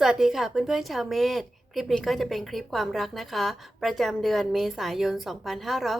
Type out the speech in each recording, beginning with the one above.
สวัสดีค่ะเพื่อนๆชาวเมษคลิปนี้ก็จะเป็นคลิปความรักนะคะ ประจำเดือนเมษายน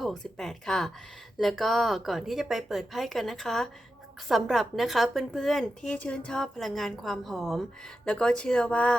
2568 ค่ะ แล้วก็ก่อนที่จะไปเปิดไพ่กันนะคะสำหรับนะคะเพื่อนๆที่ชื่นชอบพลังงานความหอม แล้วก็เชื่อว่า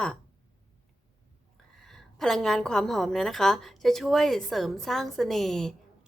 พลังงานความหอมเนี่ยนะคะ จะช่วยเสริมสร้างเสน่ห์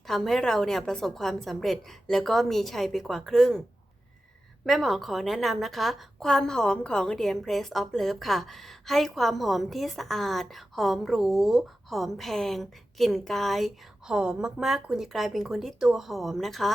ทำให้เราเนี่ยประสบความสำเร็จ แล้วก็มีชัยไปกว่าครึ่ง ม่หมอขอแนะนำนะคะ ความหอมของ The Empress of Love ค่ะ ให้ความหอมที่สะอาด หอมหรู หอมแพง กลิ่นกาย หอมมากๆ คุณจะกลายเป็นคนที่ตัวหอมนะคะ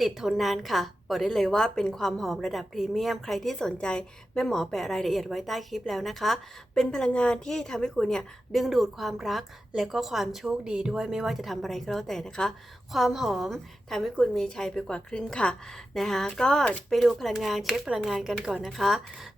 ติดทนนานค่ะ บอกได้เลยว่าเป็นความหอมระดับพรีเมียม ใครที่สนใจแม่หมอแปะรายละเอียดไว้ใต้คลิปแล้วนะคะ เป็นพลังงานที่ทำให้คุณเนี่ยดึงดูดความรัก และก็ความโชคดีด้วยไม่ว่าจะทำอะไรก็แล้วแต่นะคะ ความหอมทำให้คุณมีชัยไปกว่าครึ่งค่ะนะคะก็ไปดูพลังงานเช็คพลังงานกันก่อนนะคะ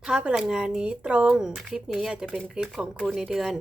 ถ้าพลังงานนี้ตรงคลิปนี้อาจจะเป็นคลิปของคุณในเดือน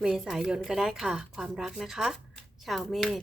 เมษายนก็ได้ค่ะ ความรักนะคะ ชาวเมษ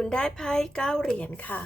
คุณได้ไพ่เก้าเหรียญค่ะ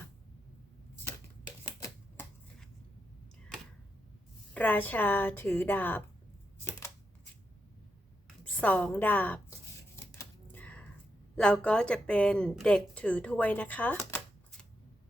ราชาถือดาบสองดาบ แล้วก็จะเป็นเด็กถือถ้วยนะคะ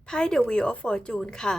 ไพ่ The Wheel of Fortune ค่ะ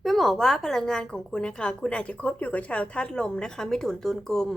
แม่หมอว่าพลังงานของคุณนะคะ คุณอาจจะคบอยู่กับชาวธาตุลมนะคะมิถุนตุลกุม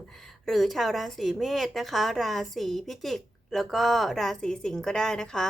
หรือชาวราศีเมษนะคะ ราศีพิจิก แล้วก็ราศีสิงห์ก็ได้นะคะ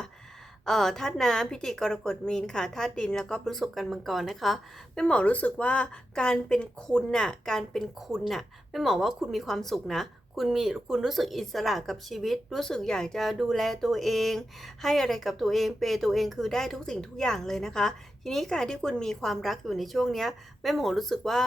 เอ่อธาตุน้ำพิจิกกรกฎมีนค่ะธาตุดินแล้วก็พฤษภกันมังกรนะคะแม่หมอรู้สึกว่าการเป็นคุณน่ะการเป็นคุณน่ะแม่หมอว่าคุณมีความสุขนะ คุณมีคุณรู้สึกอิสระกับชีวิต รู้สึกอยากจะดูแลตัวเอง ให้อะไรกับตัวเองเปย์ตัวเองคือได้ทุกสิ่งทุกอย่างเลยนะคะ ทีนี้การที่คุณมีความรักอยู่ในช่วงเนี้ยแม่หมอรู้สึกว่า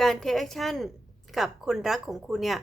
การเทคแอคชั่นกับคนรักของคุณเนี่ย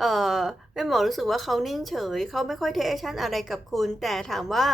เออแม่หมอรู้สึกว่าเขานิ่งเฉย เขาไม่ค่อยเทคแอคชั่นอะไรกับคุณ แต่ถามว่า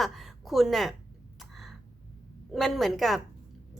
คุณน่ะมันเหมือนกับ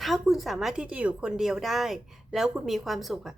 ถ้าคุณสามารถที่จะอยู่คนเดียวได้ แล้วคุณมีความสุขอะ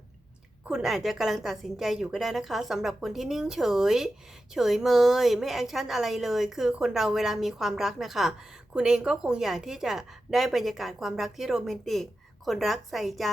คุณอาจจะกำลังตัดสินใจอยู่ก็ได้นะคะสำหรับคนที่นิ่งเฉย เฉยเมย ไม่แอคชั่นอะไรเลย คือคนเราเวลามีความรักนะคะ คุณเองก็คงอยากที่จะได้บรรยากาศความรักที่โรแมนติก คนรักใส่ใจ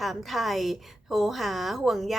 ถามไถ่โทรหาห่วงใย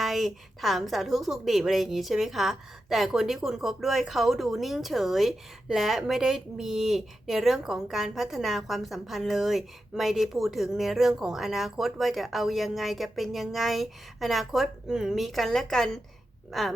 ถามสารทุกสุขดิบอะไรอย่างนี้ใช่ไหมคะ แต่คนที่คุณคบด้วยเขาดูนิ่งเฉย และไม่ได้มีในเรื่องของการพัฒนาความสัมพันธ์เลย ไม่ได้พูดถึงในเรื่องของอนาคตว่าจะเอายังไงจะเป็นยังไง อนาคตมมีกันและกัน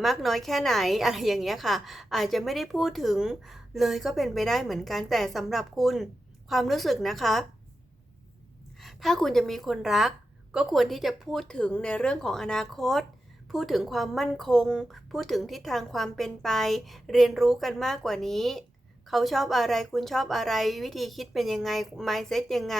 มากน้อยแค่ไหนอะไรอย่างเงี้ยค่ะ อาจจะไม่ได้พูดถึงเลยก็เป็นไปได้เหมือนกันแต่สำหรับคุณความรู้สึกนะคะ ถ้าคุณจะมีคนรัก ก็ควรที่จะพูดถึงในเรื่องของอนาคต พูดถึงความมั่นคง พูดถึงทิศทางความเป็นไป เรียนรู้กันมากกว่านี้ เขาชอบอะไรคุณชอบอะไร วิธีคิดเป็นยังไง mindset ยังไง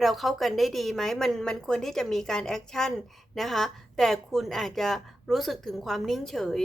เราเข้ากันได้ดีไหมมันมันควรที่จะมีการแอคชั่นนะคะ แต่คุณอาจจะรู้สึกถึงความนิ่งเฉย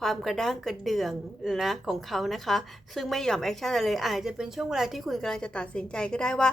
ความกระด้างกระเดื่องนะของเขานะคะ ซึ่งไม่ยอมแอคชั่นอะไรเลยอาจจะเป็นช่วงเวลาที่คุณกำลังจะตัดสินใจก็ได้ว่า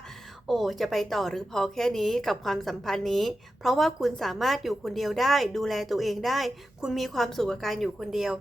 โอ้จะไปต่อหรือพอแค่นี้กับความสัมพันธ์นี้ เพราะว่าคุณสามารถอยู่คนเดียวได้ ดูแลตัวเองได้ คุณมีความสุขกับการอยู่คนเดียว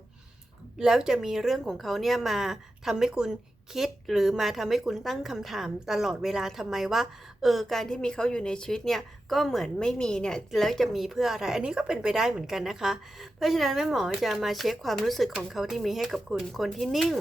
แล้วจะมีเรื่องของเขาเนี่ยมาทำให้คุณ คิดหรือมาทำให้คุณตั้งคำถามตลอดเวลาทำไมว่าเออการที่มีเขาอยู่ในชีวิตเนี่ยก็เหมือนไม่มีเนี่ยแล้วจะมีเพื่ออะไร อันนี้ก็เป็นไปได้เหมือนกันนะคะ เพราะฉะนั้นแม่หมอจะมาเช็คความรู้สึกของเขาที่มีให้กับคุณ คนที่นิ่ง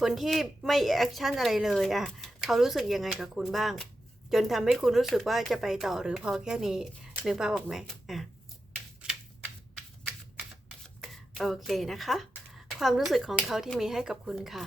คนที่ไม่แอคชั่นอะไรเลยอะเขารู้สึกยังไงกับคุณบ้าง จนทำให้คุณรู้สึกว่าจะไปต่อหรือพอแค่นี้นึกภาพออกไหมอะโอเคนะคะ ความรู้สึกของเขาที่มีให้กับคุณค่ะ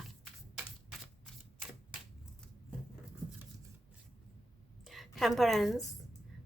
Temperance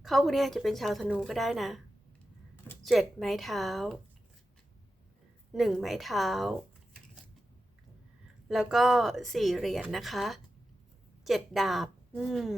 เขาคนนี้อาจจะเป็นชาวธนูก็ได้นะเจ็ดไม้เท้าหนึ่งไม้เท้า แล้วก็สี่เหรียญนนะคะเจ็ดดาบ อืม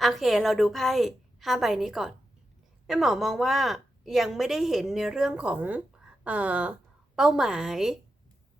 โอเค เราดูไพ่ห้าใบนี้ก่อนแม่หมอมองว่ายังไม่ได้เห็นในเรื่องของเออเป้าหมาย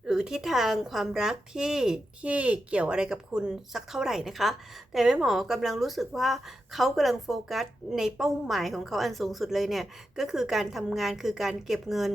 หรือทิศทางความรักที่ที่เกี่ยวอะไรกับคุณสักเท่าไหร่นะคะ แต่แม่หมอกำลังรู้สึกว่าเขากำลังโฟกัสในเป้าหมายของเขาอันสูงสุดเลยเนี่ยก็คือการทำงานคือการเก็บเงิน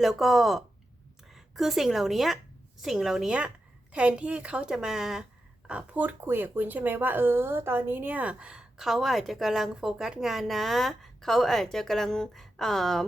แล้วก็คือสิ่งเหล่านี้สิ่งเหล่านี้แทนที่เขาจะมาอ่าพูดคุยกับคุณใช่ไหมว่า เออ ตอนนี้เนี่ย เขาอาจจะกำลังโฟกัสงานนะ เขาอาจจะกำลัง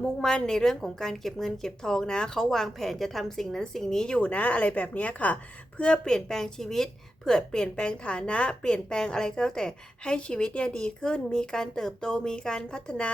มุ่งมั่นในเรื่องของการเก็บเงินเก็บทองนะ เขาวางแผนจะทำสิ่งนั้นสิ่งนี้อยู่นะ อะไรแบบนี้ค่ะ เพื่อเปลี่ยนแปลงชีวิต เพื่อเปลี่ยนแปลงฐานะ เปลี่ยนแปลงอะไรก็แล้วแต่ให้ชีวิตเนี่ยดีขึ้น มีการเติบโต มีการพัฒนา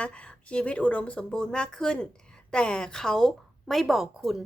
ชีวิตอุดมสมบูรณ์มากขึ้น แต่เขาไม่บอกคุณ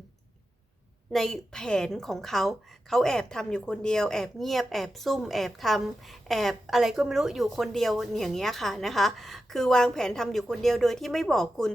ในแผนของเขา เขาแอบทำอยู่คนเดียว แอบเงียบ แอบซุ่ม แอบทำแอบอะไรก็ไม่รู้อยู่คนเดียวอย่างเงี้ยค่ะนะคะ คือวางแผนทำอยู่คนเดียวโดยที่ไม่บอกคุณ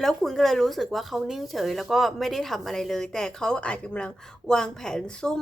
แล้วคุณก็เลยรู้สึกว่าเขานิ่งเฉย แล้วก็ไม่ได้ทำอะไรเลย แต่เขาอาจกำลังวางแผนซุ่ม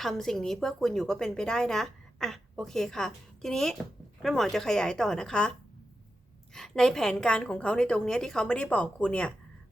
ทำสิ่งนี้เพื่อคุณอยู่ก็เป็นไปได้นะอะโอเคค่ะ ทีนี้แม่หมอจะขยายต่อนะคะ ในแผนการของเขาในตรงนี้ที่เขาไม่ได้บอกคุณเนี่ย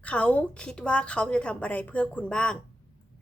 เขาคิดว่าเขาจะทำอะไรเพื่อคุณบ้าง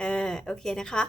ออโอเคนะคะ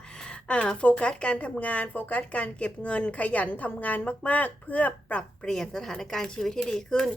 อ่าโฟกัสการทำงานโฟกัสการเก็บเงินขยันทำงานมาก ๆ เพื่อปรับเปลี่ยนสถานการณ์ชีวิตที่ดีขึ้น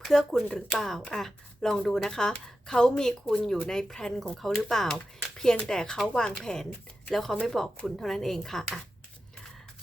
เพื่อคุณหรือเปล่าอะลองดูนะคะเขามีคุณอยู่ในแพลนของเขาหรือเปล่า เพียงแต่เขาวางแผน แล้วเขาไม่บอกคุณเท่านั้นเองค่ะอะ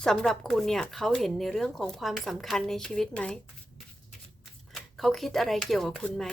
สำหรับคุณเนี่ยเขาเห็นในเรื่องของความสำคัญในชีวิตไหมเขาคิดอะไรเกี่ยวกับคุณไหม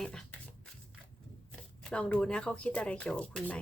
ลองดูนะเขาคิดอะไรเกี่ยวกับคุณไหม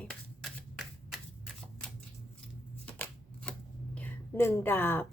หนึ่งดาบ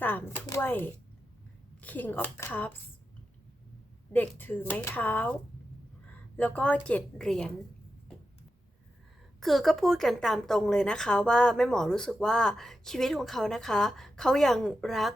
สามถ้วย King of Cups เด็กถือไม้เท้า แล้วก็เจ็ดเหรียญ คือก็พูดกันตามตรงเลยนะคะว่าแม่หมอรู้สึกว่าชีวิตของเขานะคะ เขายังรัก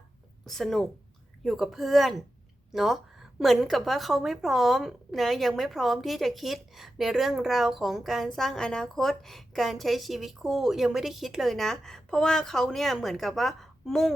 สนุกอยู่กับเพื่อน เนาะ เหมือนกับว่าเขาไม่พร้อมนะยังไม่พร้อมที่จะคิดในเรื่องราวของการสร้างอนาคต การใช้ชีวิตคู่ยังไม่ได้คิดเลยนะ เพราะว่าเขาเนี่ยเหมือนกับว่ามุ่ง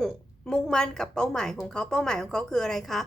มุ่งมั่นกับเป้าหมายของเขาเป้าหมายของเขาคืออะไรคะ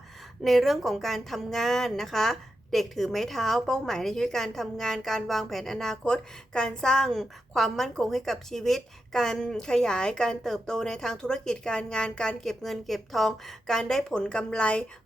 ในเรื่องของการทำงานนะคะ เด็กถือไม้เท้าเป้าหมายในชีวิตการทำงาน การวางแผนอนาคต การสร้างความมั่นคงให้กับชีวิต การขยายการเติบโตในทางธุรกิจการงาน การเก็บเงินเก็บทอง การได้ผลกำไร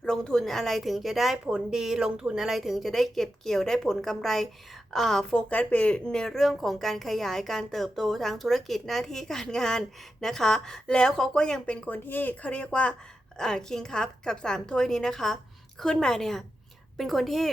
ลงทุนอะไรถึงจะได้ผลดี ลงทุนอะไรถึงจะได้เก็บเกี่ยวได้ผลกำไรโฟกัสไปในเรื่องของการขยายการเติบโตทางธุรกิจหน้าที่การงานนะคะ แล้วเขาก็ยังเป็นคนที่เขาเรียกว่าคิงคัพกับสามถ้วยนี้นะคะ ขึ้นมาเนี่ย เป็นคนที่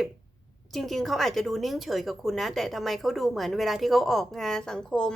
จริง ๆ เขาอาจจะดูนิ่งเฉยกับคุณนะ แต่ทำไมเขาดูเหมือนเวลาที่เขาออกงานสังคม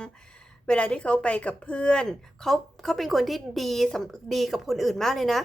เวลาที่เขาไปกับเพื่อนเขาเขาเป็นคนที่ดีสดีกับคนอื่นมากเลยนะ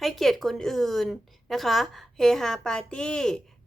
ให้เกียรติคนอื่นนะคะเฮฮาปาร์ตี้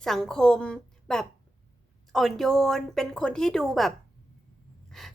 สังคมแบบอ่อนโยน เป็นคนที่ดูแบบ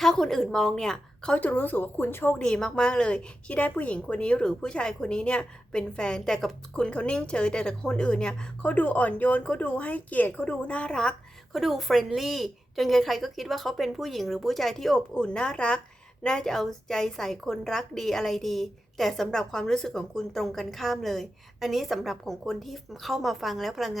ถ้าคนอื่นมองเนี่ยเขาจะรู้สึกว่าคุณโชคดีมากๆเลย ที่ได้ผู้หญิงคนนี้หรือผู้ชายคนนี้เนี่ยเป็นแฟนแต่กับคุณเขานิ่งเฉยแต่กับคนอื่นเนี่ยเขาดูอ่อนโยนเขาดูให้เกียรติเขาดูน่ารักเขาดูเฟรนลี่จนใครๆก็คิดว่าเขาเป็นผู้หญิงหรือผู้ชายที่อบอุ่นน่ารัก น่าจะเอาใจใส่คนรักดีอะไรดี แต่สำหรับความรู้สึกของคุณตรงกันข้ามเลย อันนี้สำหรับของคนที่เข้ามาฟังแล้วพลังง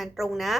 านตรงนะ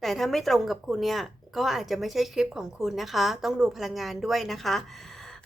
แต่ถ้าไม่ตรงกับคุณเนี่ย ก็อาจจะไม่ใช่คลิปของคุณนะคะ ต้องดูพลังงานด้วยนะคะ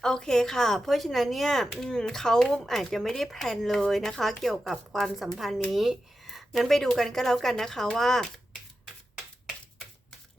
โอเคค่ะ เพราะฉะนั้นเนี่ยอืมเขาอาจจะไม่ได้แพลนเลยนะคะ เกี่ยวกับความสัมพันธ์นี้ งั้นไปดูกันก็แล้วกันนะคะว่า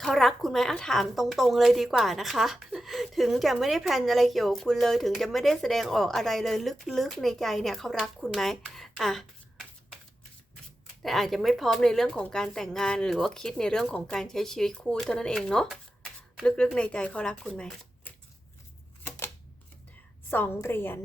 เขารักคุณไหมอะถามตรงๆเลยดีกว่านะคะ ถึงจะไม่ได้แพลนอะไรเกี่ยวกับคุณเลย ถึงจะไม่ได้แสดงออกอะไรเลยลึกๆในใจเนี่ยเขารักคุณไหมอะ แต่อาจจะไม่พร้อมในเรื่องของการแต่งงาน หรือว่าคิดในเรื่องของการใช้ชีวิตคู่เท่านั้นเองเนาะลึกๆในใจเขารักคุณไหมสองเหรียญ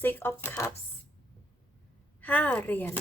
six of cups ห้าเหรียญ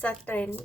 strength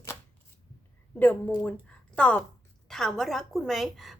the moon ตอบถามว่ารักคุณไหม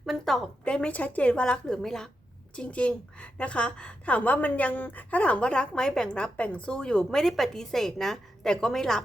มันตอบได้ไม่ชัดเจนว่ารักหรือไม่รัก จริง ๆนะคะ ถามว่ามันยังถ้าถามว่ารักไหมแบ่งรับแบ่งสู้อยู่ไม่ได้ปฏิเสธนะ แต่ก็ไม่รับ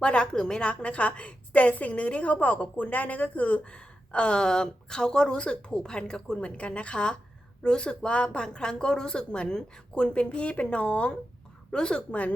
ว่ารักหรือไม่รักนะคะ แต่สิ่งหนึ่งที่เขาบอกกับคุณได้นั่นก็คือเออเขาก็รู้สึกผูกพันกับคุณเหมือนกันนะคะ รู้สึกว่าบางครั้งก็รู้สึกเหมือน คุณเป็นพี่เป็นน้อง รู้สึกเหมือน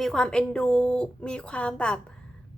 มีความเอ็นดู มีความแบบ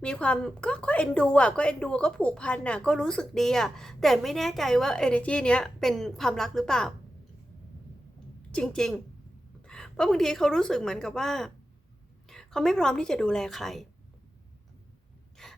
มีความก็ก็เอ็นดูอะก็เอ็นดูก็ผูกพันอะก็รู้สึกดีอะแต่ไม่แน่ใจว่า energy เนี้ยเป็นความรักหรือเปล่า จริง ๆ เพราะบางทีเขารู้สึกเหมือนกับว่า เขาไม่พร้อมที่จะดูแลใคร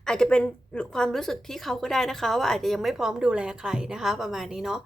อาจจะเป็นความรู้สึกที่เขาก็ได้นะคะ ว่าอาจจะยังไม่พร้อมดูแลใครนะคะ ประมาณนี้เนาะ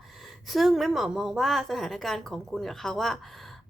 ซึ่งแม่หมอมองว่าสถานการณ์ของคุณกับเขาว่า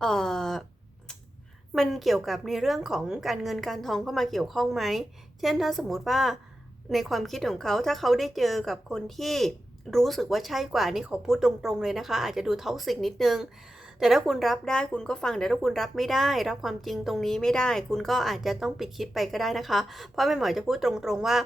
เออ มันเกี่ยวกับในเรื่องของการเงินการทองเข้ามาเกี่ยวข้องไหม เช่นถ้าสมมติว่าในความคิดของเขาถ้าเขาได้เจอกับคนที่รู้สึกว่าใช่กว่านี่ขอพูดตรงๆเลยนะคะ อาจจะดูท็อกซิกนิดนึง แต่ถ้าคุณรับได้คุณก็ฟังแต่ถ้าคุณรับไม่ได้ รับความจริงตรงนี้ไม่ได้ คุณก็อาจจะต้องปิดคลิปไปก็ได้นะคะ เพราะแม่หมอจะพูดตรงๆว่า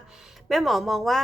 แม่หมอมองว่า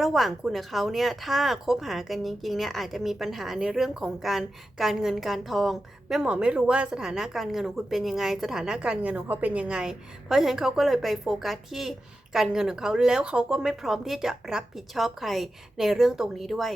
ระหว่างคุณกับเขาเนี่ยถ้าคบหากันจริงๆเนี่ยอาจจะมีปัญหาในเรื่องของการการเงินการทอง แม่หมอไม่รู้ว่าสถานะการเงินของคุณเป็นยังไง สถานะการเงินของเขาเป็นยังไง เพราะฉะนั้นเขาก็เลยไปโฟกัสที่การเงินของเขาแล้วเขาก็ไม่พร้อมที่จะรับผิดชอบใครในเรื่องตรงนี้ด้วย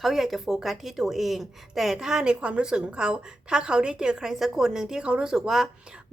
เขาอยากจะโฟกัสที่ตัวเอง แต่ถ้าในความรู้สึกของเขา ถ้าเขาได้เจอใครสักคนหนึ่งที่เขารู้สึกว่า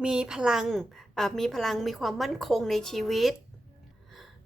มีพลังมีพลังมีความมั่นคงในชีวิต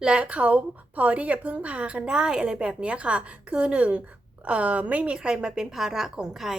และเขาพอที่จะพึ่งพากันได้อะไรแบบนี้ค่ะ คือหนึ่งไม่มีใครมาเป็นภาระของใคร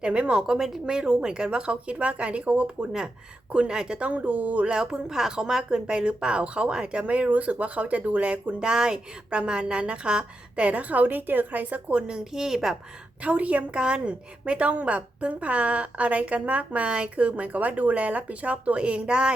แต่แม่หมอก็ไม่ไม่รู้เหมือนกันว่าเขาคิดว่าการที่เขาว่าคุณน่ะ คุณอาจจะต้องดูแล้วพึ่งพาเขามากเกินไปหรือเปล่า เขาอาจจะไม่รู้สึกว่าเขาจะดูแลคุณได้ประมาณนั้นนะคะ แต่ถ้าเขาได้เจอใครสักคนหนึ่งที่แบบเท่าเทียมกัน ไม่ต้องแบบพึ่งพาอะไรกันมากมาย คือเหมือนกับว่าดูแลรับผิดชอบตัวเองได้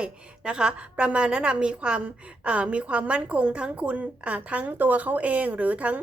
นะคะ ประมาณนั้นมีความมีความมั่นคงทั้งคุณทั้งตัวเขาเองหรือทั้ง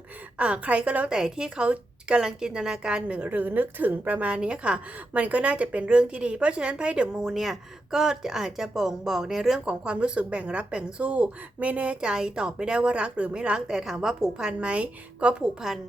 ใครก็แล้วแต่ที่เขา กำลังจินตนาการหรือหรือนึกถึงประมาณนี้ค่ะ มันก็น่าจะเป็นเรื่องที่ดี เพราะฉะนั้นไพ่เดอะมูนเนี่ยก็อาจจะบ่งบอกในเรื่องของความรู้สึกแบ่งรับแบ่งสู้ ไม่แน่ใจตอบไม่ได้ว่ารักหรือไม่รัก แต่ถามว่าผูกพันไหมก็ผูกพัน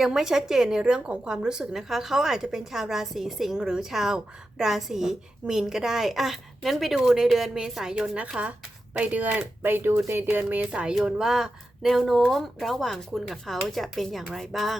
ยังไม่ชัดเจนในเรื่องของความรู้สึกนะคะ เขาอาจจะเป็นชาวราศีสิงห์หรือชาว ราศีมีนก็ได้ อะ งั้นไปดูในเดือนเมษายนนะคะ ไปเดือนไปดูในเดือนเมษายนว่า แนวโน้มระหว่างคุณกับเขาจะเป็นอย่างไรบ้าง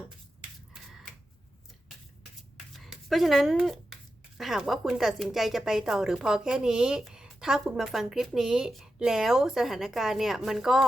เพราะฉะนั้นหากว่าคุณตัดสินใจจะไปต่อหรือพอแค่นี้ ถ้าคุณมาฟังคลิปนี้ แล้วสถานการณ์เนี่ยมันก็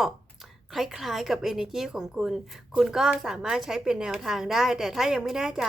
คล้ายๆกับ energy ของคุณ คุณก็สามารถใช้เป็นแนวทางได้ แต่ถ้ายังไม่แน่ใจ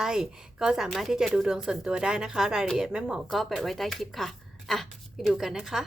ก็สามารถที่จะดูดวงส่วนตัวได้นะคะ รายละเอียดแม่หมอก็แปะไว้ใต้คลิปค่ะ อะ ไปดูกันนะคะ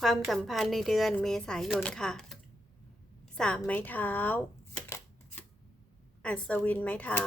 ความสัมพันธ์ในเดือนเมษายนค่ะ สามไม้เท้า อัศวินไม้เท้า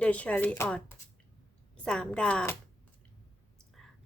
The Chariot สามดาบ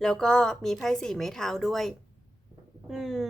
แล้วก็มีไพ่สี่ไม้เท้าด้วย อืม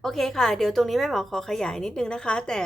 โอเคค่ะ เดี๋ยวตรงนี้แม่หมอขอขยายนิดนึงนะคะ แต่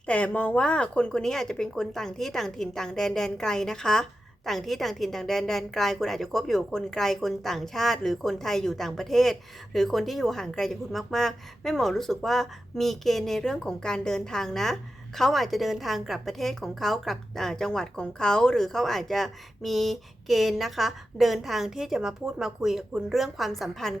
แต่มองว่าคนคนนี้อาจจะเป็นคนต่างที่ต่างถิ่นต่างแดนแดนไกลนะคะ ต่างที่ต่างถิ่นต่างแดนแดนไกลคุณอาจจะคบอยู่คนไกลคนต่างชาติ หรือคนไทยอยู่ต่างประเทศ หรือคนที่อยู่ห่างไกลจากคุณมากๆแม่หมอรู้สึกว่ามีเกณฑ์ในเรื่องของการเดินทางนะเขาอาจจะเดินทางกลับประเทศของเขากลับจังหวัดของเขา หรือเขาอาจจะมีเกณฑ์นะคะ เดินทางที่จะมาพูดมาคุยกับคุณเรื่องความสัมพันธ์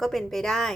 ก็เป็นไปได้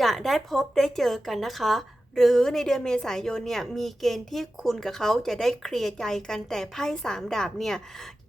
จะได้พบได้เจอกันนะคะหรือในเดือนเมษายนเนี่ยมีเกณฑ์ที่คุณกับเขาจะได้เคลียร์ใจกันแต่ไพ่สามดาบเนี่ย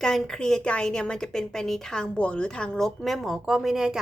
การเคลียร์ใจเนี่ยมันจะเป็นไปในทางบวกหรือทางลบแม่หมอก็ไม่แน่ใจ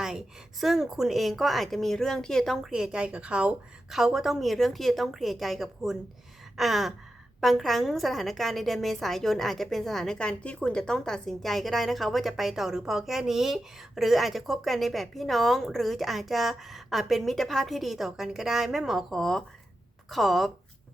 ซึ่งคุณเองก็อาจจะมีเรื่องที่จะต้องเคลียร์ใจกับเขา เขาก็ต้องมีเรื่องที่จะต้องเคลียร์ใจกับคุณ อ่า บางครั้งสถานการณ์ในเดือนเมษายนอาจจะเป็นสถานการณ์ที่คุณจะต้องตัดสินใจก็ได้นะคะ ว่าจะไปต่อหรือพอแค่นี้ หรืออาจจะคบกันในแบบพี่น้อง หรือจะอาจจะเป็นมิตรภาพที่ดีต่อกันก็ได้ แม่หมอขอขอ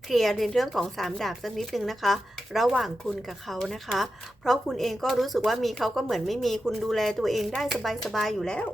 เคลียร์ในเรื่องของสามดาบสักนิดนึงนะคะ ระหว่างคุณกับเขานะคะ เพราะคุณเองก็รู้สึกว่ามีเขาก็เหมือนไม่มีคุณดูแลตัวเองได้สบายๆอยู่แล้ว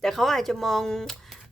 แต่เขาอาจจะมอง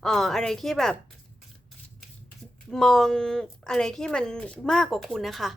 อออะไรที่แบบ มองอะไรที่มันมากกว่าคุณนะคะ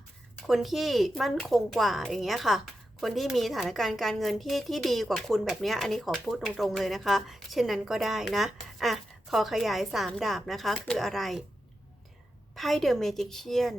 คนที่มั่นคงกว่าอย่างเงี้ยค่ะคนที่มีสถานการณ์การเงินที่ที่ดีกว่าคุณแบบนี้ อันนี้ขอพูดตรงๆเลยนะคะ เช่นนั้นก็ได้นะ อะ อขยาย 3 ดาบนะคะคืออะไร ไพ่เดอะเมจิกเชียน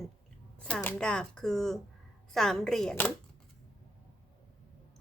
สามดาบคือสามเหรียญ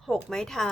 หกไม้เท้า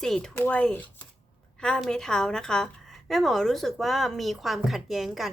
สี่ถ้วยห้าไม้เท้านะคะแม่หมอรู้สึกว่ามีความขัดแย้งกัน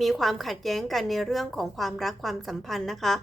มีความขัดแย้งกันในเรื่องของความรักความสัมพันธ์นะคะ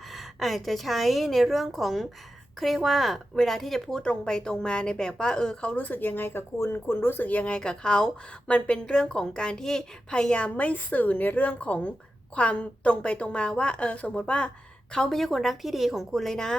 อาจจะใช้ในเรื่องของ เรียกว่าเวลาที่จะพูดตรงไปตรงมาในแบบว่าเออเขารู้สึกยังไงกับคุณ คุณรู้สึกยังไงกับเขา มันเป็นเรื่องของการที่พยายามไม่สื่อในเรื่องของความตรงไปตรงมาว่าเออสมมติว่าเขาไม่ใช่คนรักที่ดีของคุณเลยนะ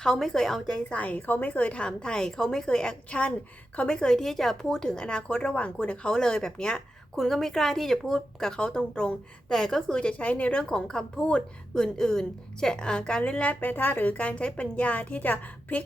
เขาไม่เคยเอาใจใส่ เขาไม่เคยถามไถ่เขาไม่เคยแอคชั่น เขาไม่เคยที่จะพูดถึงอนาคตระหว่างคุณกับเขาเลยแบบเนี้ย คุณก็ไม่กล้าที่จะพูดกับเขาตรงๆ แต่ก็คือจะใช้ในเรื่องของคำพูดอื่นๆเช่นอ่าการเล่นแร่แปรธาตุหรือการใช้ปัญญาที่จะพลิก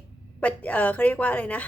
เขาเรียกว่าอะไรนะ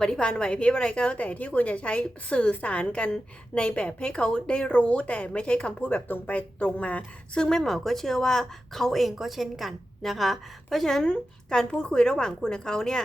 ปฏิภาณไหวพริบอะไรก็แล้วแต่ที่คุณจะใช้สื่อสารกันในแบบให้เขาได้รู้แต่ไม่ใช่คำพูดแบบตรงไปตรงมา ซึ่งแม่หมอก็เชื่อว่าเขาเองก็เช่นกันนะคะ เพราะฉะนั้นการพูดคุยระหว่างคุณกับเขาเนี่ย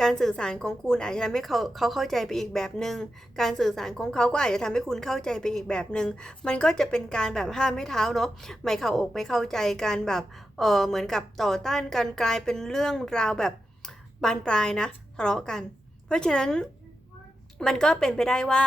การสื่อสารของคุณอาจจะทำให้เขาเขาเข้าใจไปอีกแบบหนึง่งการสื่อสารของเขาก็อาจจะทำให้คุณเข้าใจไปอีกแบบหนึง่งมันก็จะเป็นการแบบห้ามไม่เท้าเนาะไม่เข้าอกไม่เข้าใจกันแบบเออเหมือนกับต่อต้านกันกลายเป็นเรื่องราวแบบบานปลายนะทะเลาะกัน เพราะฉะนั้นมันก็เป็นไปได้ว่า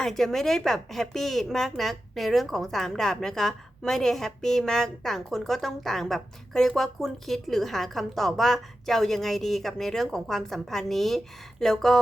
อาจจะไม่ได้แบบแฮปปี้มากนักในเรื่องของสามดาบนะคะ ไม่ได้แฮปปี้มากต่างคนก็ต้องต่างแบบเขาเรียกว่าคุ้นคิดหรือหาคำตอบว่าจะเอายังไงดีกับในเรื่องของความสัมพันธ์นี้ แล้วก็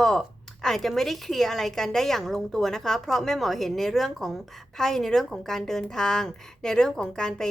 อาจจะไม่ได้เคลียร์อะไรกันได้อย่างลงตัวนะคะ เพราะแม่หมอเห็นในเรื่องของไพ่ในเรื่องของการเดินทาง ในเรื่องของการไป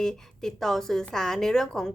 ติดต่อสื่อสารในเรื่องของ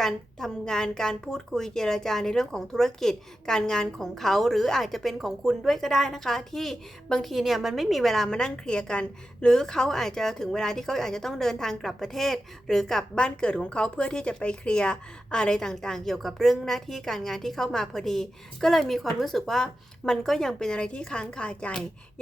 การทำงานการพูดคุยเจรจาในเรื่องของธุรกิจ การงานของเขาหรืออาจจะเป็นของคุณด้วยก็ได้นะคะ ที่บางทีเนี่ยมันไม่มีเวลามานั่งเคลียร์กัน หรือเขาอาจจะถึงเวลาที่เขาอาจจะต้องเดินทางกลับประเทศ หรือกลับบ้านเกิดของเขาเพื่อที่จะไปเคลียร์อะไรต่างๆ เกี่ยวกับเรื่องหน้าที่การงานที่เข้ามาพอดี ก็เลยมีความรู้สึกว่ามันก็ยังเป็นอะไรที่ค้างคาใจ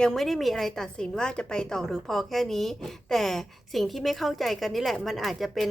ยังไม่ได้มีอะไรตัดสินว่าจะไปต่อหรือพอแค่นี้ แต่สิ่งที่ไม่เข้าใจกันนี่แหละ มันอาจจะเป็น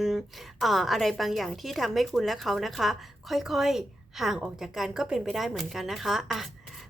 ออะไรบางอย่างที่ทำให้คุณและเขานะคะ ค่อยๆห่างออกจากกันก็เป็นไปได้เหมือนกันนะคะอะ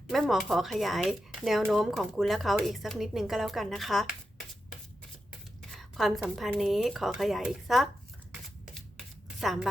แม่หมอขอขยายแนวโน้มของคุณและเขาอีกสักนิดนึงก็แล้วกันนะคะ ความสัมพันธ์นี้ขอขยายอีกสักสามใบ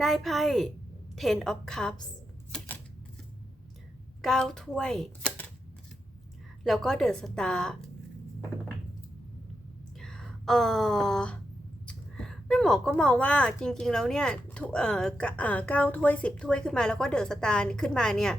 ได้ไพ่ Ten of Cups 9 ถ้วย แล้วก็ The Star เออแม่หมอก็มองว่าจริง ๆ แล้วเนี่ยเออเก้าถ้วยสิบถ้วยขึ้นมาแล้วก็เดอะสตาร์ขึ้นมาเนี่ย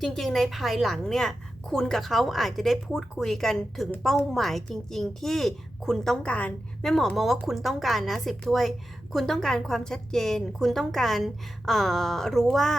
จริง ๆ ในภายหลังเนี่ยคุณกับเขาอาจจะได้พูดคุยกันถึงเป้าหมายจริง ๆ ที่คุณต้องการแม่หมอมองว่าคุณต้องการนะสิบถ้วย คุณต้องการความชัดเจน คุณต้องการรู้ว่า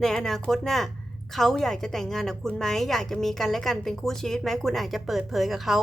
ในอนาคตน่ะเขาอยากจะแต่งงานกับคุณไหมอยากจะมีกันและกันเป็นคู่ชีวิตไหมคุณอาจจะเปิดเผยกับเขา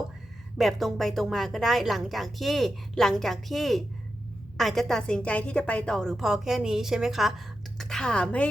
แบบตรงไปตรงมาก็ได้หลังจากที่หลังจากที่อาจจะตัดสินใจที่จะไปต่อหรือพอแค่นี้ใช่ไหมคะ ถามให้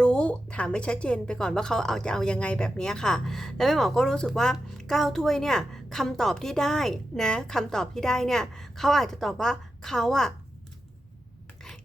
รู้ถามให้ชัดเจนไปก่อนว่าเขาเอาจะเอายังไงแบบนี้ค่ะ แล้วแม่หมอก็รู้สึกว่าก้าวถ้วยเนี่ยคำตอบที่ได้นะคำตอบที่ได้เนี่ยเขาอาจจะตอบว่าเขาอะ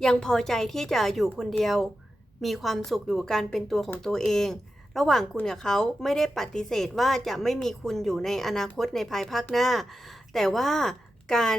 ยังพอใจที่จะอยู่คนเดียว มีความสุขอยู่การเป็นตัวของตัวเอง ระหว่างคุณกับเขาไม่ได้ปฏิเสธว่าจะไม่มีคุณอยู่ในอนาคตในภายภาคหน้า แต่ว่าการ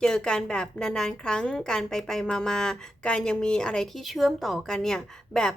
เจอกันแบบนานๆครั้ง การไปไปมามาการยังมีอะไรที่เชื่อมต่อกันเนี่ยแบบ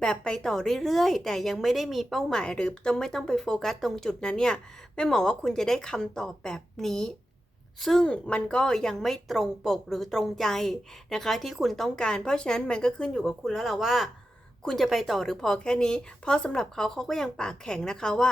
แบบไปต่อเรื่อยๆ แต่ยังไม่ได้มีเป้าหมายหรือต้องไม่ต้องไปโฟกัสตรงจุดนั้นเนี่ยไม่หมอว่าคุณจะได้คำตอบแบบนี้ ซึ่งมันก็ยังไม่ตรงปกหรือตรงใจนะคะ ที่คุณต้องการ เพราะฉะนั้นมันก็ขึ้นอยู่กับคุณแล้วล่ะว่า คุณจะไปต่อหรือพอแค่นี้ เพราะสำหรับเขาเขาก็ยังปากแข็งนะคะว่า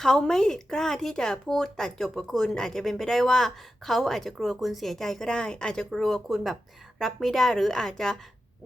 เขาไม่กล้าที่จะพูดตัดจบกับคุณ อาจจะเป็นไปได้ว่า เขาอาจจะกลัวคุณเสียใจก็ได้ อาจจะกลัวคุณแบบรับไม่ได้หรืออาจจะ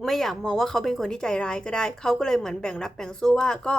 ไม่อยากมองว่าเขาเป็นคนที่ใจร้ายก็ได้ เขาก็เลยเหมือนแบ่งรับแบ่งสู้ว่าก็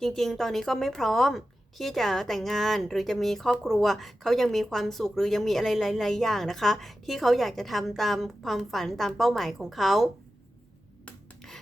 จริง ๆ ตอนนี้ก็ไม่พร้อมที่จะแต่งงานหรือจะมีครอบครัว เขายังมีความสุขหรือยังมีอะไรหลาย ๆ อย่างนะคะ ที่เขาอยากจะทำตามความฝันตามเป้าหมายของเขา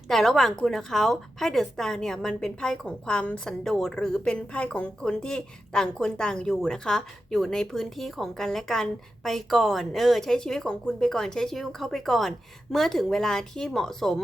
แต่ระหว่างคุณกับเขาไพ่เดอะสตาร์เนี่ยมันเป็นไพ่ของความสันโดษหรือเป็นไพ่ของคนที่ต่างคนต่างอยู่นะคะ อยู่ในพื้นที่ของกันและกันไปก่อน เออ ใช้ชีวิตของคุณไปก่อน ใช้ชีวิตของเขาไปก่อน เมื่อถึงเวลาที่เหมาะสม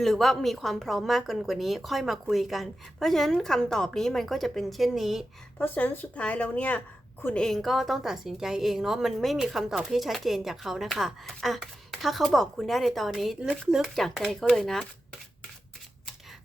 หรือว่ามีความพร้อมมากเกินกว่านี้ค่อยมาคุยกัน เพราะฉะนั้นคำตอบนี้มันก็จะเป็นเช่นนี้ เพราะฉะนั้นสุดท้ายแล้วเนี่ยคุณเองก็ต้องตัดสินใจเองเนาะมันไม่มีคำตอบที่ชัดเจนจากเขานะคะอะถ้าเขาบอกคุณได้ในตอนนี้ลึกๆจากใจเขาเลยนะ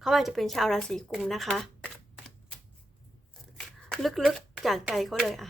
เขาอาจจะเป็นชาวราศีกุมนะคะ ลึกๆจากใจเขาเลยอะ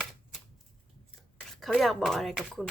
เขาอยากบอกอะไรกับคุณ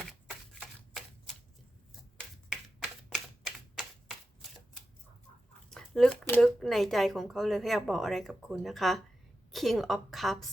ลึกๆ ในใจของเขาเลยเขาอยากบอกอะไรกับคุณนะคะ King of Cups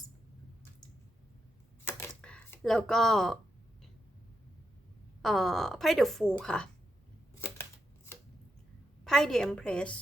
แล้วก็ไพ่เดอะฟูค่ะ ไพ่ The Empress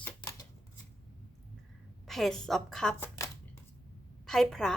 Page of Cups ไพ่พระ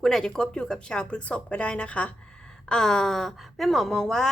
คุณอาจจะคบอยู่กับชาวพฤกษภก็ได้นะคะแม่หมอมองว่า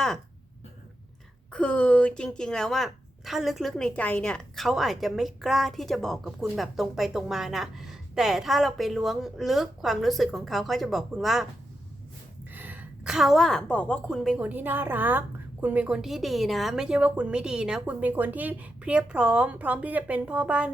คือจริง ๆ แล้วว่าถ้าลึกๆในใจเนี่ยเขาอาจจะไม่กล้าที่จะบอกกับคุณแบบตรงไปตรงมานะ แต่ถ้าเราไปล้วงลึกความรู้สึกของเขาเขาจะบอกคุณว่า เขาอะบอกว่าคุณเป็นคนที่น่ารัก คุณเป็นคนที่ดีนะ ไม่ใช่ว่าคุณไม่ดีนะ คุณเป็นคนที่เพียบพร้อม พร้อมที่จะเป็นพ่อบ้าน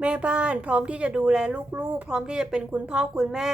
แม่บ้าน พร้อมที่จะดูแลลูกๆ พร้อมที่จะเป็นคุณพ่อคุณแม่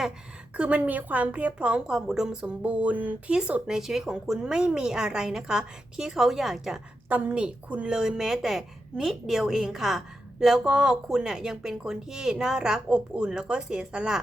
คือมันมีความเพียบพร้อมความอุดมสมบูรณ์ ที่สุดในชีวิตของคุณไม่มีอะไรนะคะ ที่เขาอยากจะตำหนิคุณเลยแม้แต่นิดเดียวเองค่ะ แล้วก็คุณน่ะยังเป็นคนที่น่ารักอบอุ่นแล้วก็เสียสละ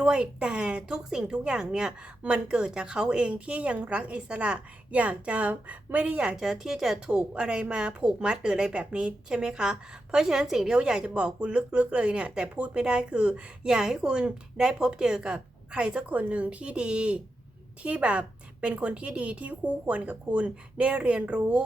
ด้วยแต่ทุกสิ่งทุกอย่างเนี่ยมันเกิดจากเขาเองที่ยังรักอิสระ อยากจะไม่ได้อยากจะที่จะถูกอะไรมาผูกมัดหรืออะไรแบบนี้ใช่ไหมคะ เพราะฉะนั้นสิ่งที่เขาอยากจะบอกคุณลึกๆเลยเนี่ยแต่พูดไม่ได้คือ อยากให้คุณได้พบเจอกับใครสักคนหนึ่งที่ดี ที่แบบเป็นคนที่ดีที่คู่ควรกับคุณ ได้เรียนรู้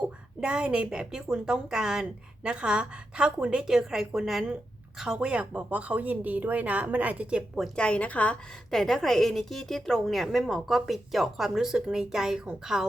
ได้ในแบบที่คุณต้องการนะคะ ถ้าคุณได้เจอใครคนนั้น เขาก็อยากบอกว่าเขายินดีด้วยนะ มันอาจจะเจ็บปวดใจนะคะ แต่ถ้าใคร energy ที่ตรงเนี่ยแม่หมอก็ไปเจาะความรู้สึกในใจของเขา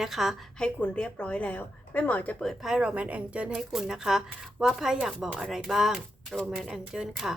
นะคะ ให้คุณเรียบร้อยแล้วแม่หมอจะเปิดไพ่ romance angel ให้คุณนะคะ ว่าไพ่อยากบอกอะไรบ้าง romance angel ค่ะ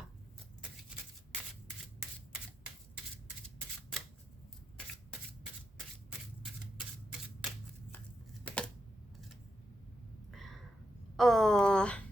เออ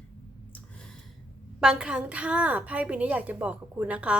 บางครั้งถ้าไพ่ใบนี้อยากจะบอกกับคุณนะคะ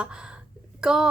ก็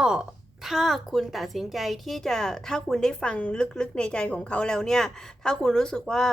ถ้าคุณตัดสินใจที่จะถ้าคุณได้ฟังลึกๆในใจของเขาแล้วเนี่ย ถ้าคุณรู้สึกว่า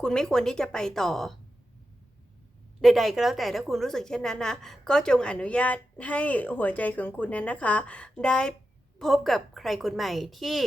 คุณไม่ควรที่จะไปต่อ ใด ๆ ก็แล้วแต่ถ้าคุณรู้สึกเช่นนั้นนะก็จงอนุญาตให้หัวใจของคุณนั้นนะคะ ได้พบกับใครคนใหม่ที่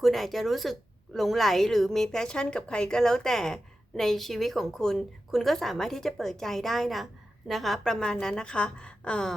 คุณอาจจะรู้สึกหลงไหลหรือมีแพชชั่นกับใครก็แล้วแต่ในชีวิตของคุณ คุณก็สามารถที่จะเปิดใจได้นะ นะคะ ประมาณนั้นนะคะเอ่อ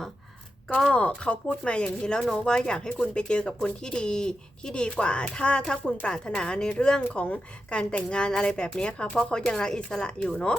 ก็เขาพูดมาอย่างนี้แล้วเนาะว่าอยากให้คุณไปเจอกับคนที่ดีที่ดีกว่า ถ้าถ้าคุณปรารถนาในเรื่องของการแต่งงานอะไรแบบนี้ค่ะเพราะเขายังรักอิสระอยู่เนาะ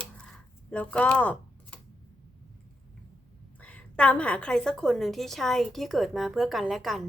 แล้วก็ ตามหาใครสักคนหนึ่งที่ใช่ที่เกิดมาเพื่อกันและกัน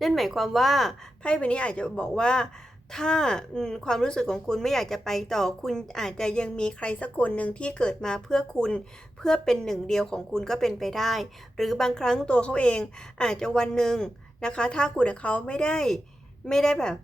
นั่นหมายความว่าไพ่ใบนี้อาจจะบอกว่า ถ้าความรู้สึกของคุณไม่อยากจะไปต่อคุณอาจจะยังมีใครสักคนหนึ่งที่เกิดมาเพื่อคุณ เพื่อเป็นหนึ่งเดียวของคุณก็เป็นไปได้ หรือบางครั้งตัวเขาเองอาจจะวันหนึ่งนะคะ ถ้าคุณกับเขาไม่ได้ไม่ได้แบบ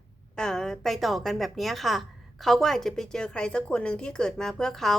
ไปต่อกันแบบนี้ค่ะ เขาก็อาจจะไปเจอใครสักคนหนึ่งที่เกิดมาเพื่อเขา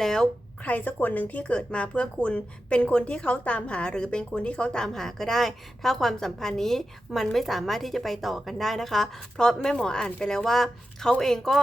แล้วใครสักคนหนึ่งที่เกิดมาเพื่อคุณ เป็นคนที่เขาตามหาหรือเป็นคนที่เขาตามหาก็ได้ ถ้าความสัมพันธ์นี้มันไม่สามารถที่จะไปต่อกันได้นะคะ เพราะแม่หมออ่านไปแล้วว่า เขาเองก็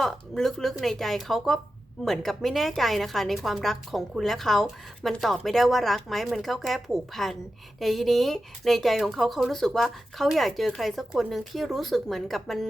ลึกๆในใจเขาก็เหมือนกับไม่แน่ใจนะคะ ในความรักของคุณและเขา มันตอบไม่ได้ว่ารักไหม มันเข้าแค่ผูกพัน แต่ทีนี้ในใจของเขาเขารู้สึกว่าเขาอยากเจอใครสักคนหนึ่งที่รู้สึกเหมือนกับมัน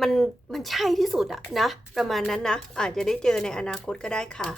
มันมันใช่ที่สุดอะนะ ประมาณนั้นนะ อาจจะได้เจอในอนาคตก็ได้ค่ะ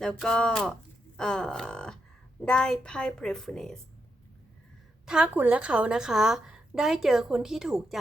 แล้วก็ได้ไพ่ preference ถ้าคุณและเขานะคะ ได้เจอคนที่ถูกใจ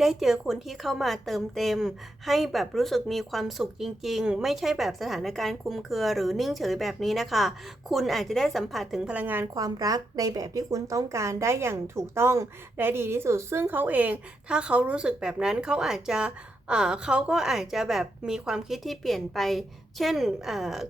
ได้เจอคนที่เข้ามาเติมเต็ม ให้แบบรู้สึกมีความสุขจริง ๆ ไม่ใช่แบบสถานการณ์คุมเครือหรือนิ่งเฉยแบบนี้นะคะ คุณอาจจะได้สัมผัสถึงพลังงานความรักในแบบที่คุณต้องการได้อย่างถูกต้องและดีที่สุด ซึ่งเขาเอง ถ้าเขารู้สึกแบบนั้นเขาอาจจะเขาก็อาจจะแบบมีความคิดที่เปลี่ยนไป เช่น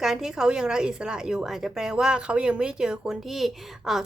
การที่เขายังรักอิสระอยู่อาจจะแปลว่าเขายังไม่เจอคนที่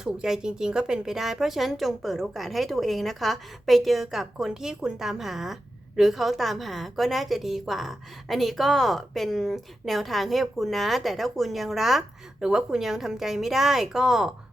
ถูกใจจริง ๆ ก็เป็นไปได้ เพราะฉะนั้นจงเปิดโอกาสให้ตัวเองนะคะ ไปเจอกับคนที่คุณตามหา หรือเขาตามหาก็น่าจะดีกว่า อันนี้ก็เป็นแนวทางให้กับคุณนะ แต่ถ้าคุณยังรัก หรือว่าคุณยังทำใจไม่ได้ก็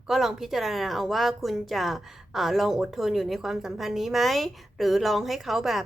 ก็ลองพิจารณาเอาว่าคุณจะอลองอดทนอยู่ในความสัมพันธ์นี้ไหมหรือลองให้เขาแบบ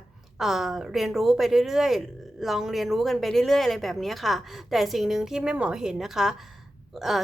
เรียนรู้ไปเรื่อยๆ ลองเรียนรู้กันไปเรื่อยๆ อะไรแบบนี้ค่ะ แต่สิ่งหนึ่งที่แม่หมอเห็นนะคะ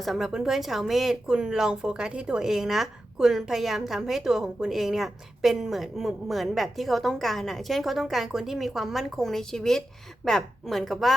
สำหรับเพื่อนๆชาวเมษคุณลองโฟกัสที่ตัวเองนะ คุณพยายามทำให้ตัวของคุณเองเนี่ยเป็นเหมือนเหมือนแบบที่เขาต้องการอะเช่นเขาต้องการคนที่มีความมั่นคงในชีวิต แบบเหมือนกับว่า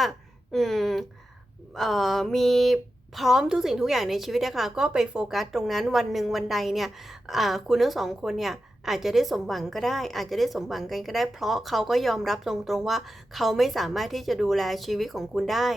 อืมมีพร้อมทุกสิ่งทุกอย่างในชีวิตนะคะก็ไปโฟกัสตรงนั้นวันหนึ่งวันใดเนี่ยคุณทั้งสองคนเนี่ย อาจจะได้สมหวังก็ได้ อาจจะได้สมหวังกันก็ได้ เพราะเขาก็ยอมรับตรงๆว่า เขาไม่สามารถที่จะดูแลชีวิตของคุณได้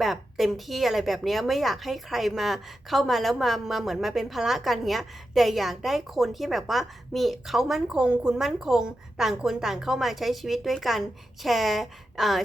แบบเต็มที่อะไรแบบนี้ไม่อยากให้ใครมาเข้ามาแล้วมามาเหมือนมาเป็นภาระกันเงี้ยแต่อยากได้คนที่แบบว่ามีเขามั่นคง คุณมั่นคง ต่างคนต่างเข้ามาใช้ชีวิตด้วยกัน แชร์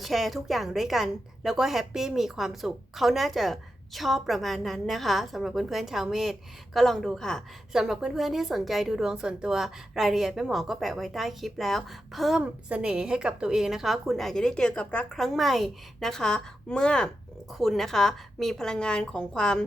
แชร์ทุกอย่างด้วยกัน แล้วก็แฮปปี้มีความสุขเขาน่าจะ ชอบประมาณนั้นนะคะสำหรับเพื่อนๆชาวเมษก็ลองดูค่ะสำหรับเพื่อนๆที่สนใจดูดวงส่วนตัวรายละเอียดแม่หมอก็แปะไว้ใต้คลิปแล้ว เพิ่มเสน่ห์ให้กับตัวเองนะคะ คุณอาจจะได้เจอกับรักครั้งใหม่นะคะ เมื่อคุณนะคะมีพลังงานของความ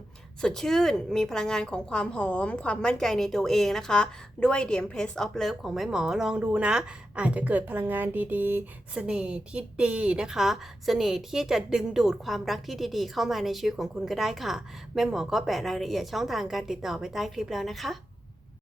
สดชื่น มีพลังงานของความหอม ความมั่นใจในตัวเองนะคะ ด้วยเดียมเพรสออฟเลิฟของแม่หมอลองดูนะ อาจจะเกิดพลังงานดีๆ เสน่ห์ที่ดีนะคะ เสน่ห์ที่จะดึงดูดความรักที่ดีๆ เข้ามาในชีวิตของคุณก็ได้ค่ะ แม่หมอก็แปะรายละเอียดช่องทางการติดต่อไปใต้คลิปแล้วนะคะ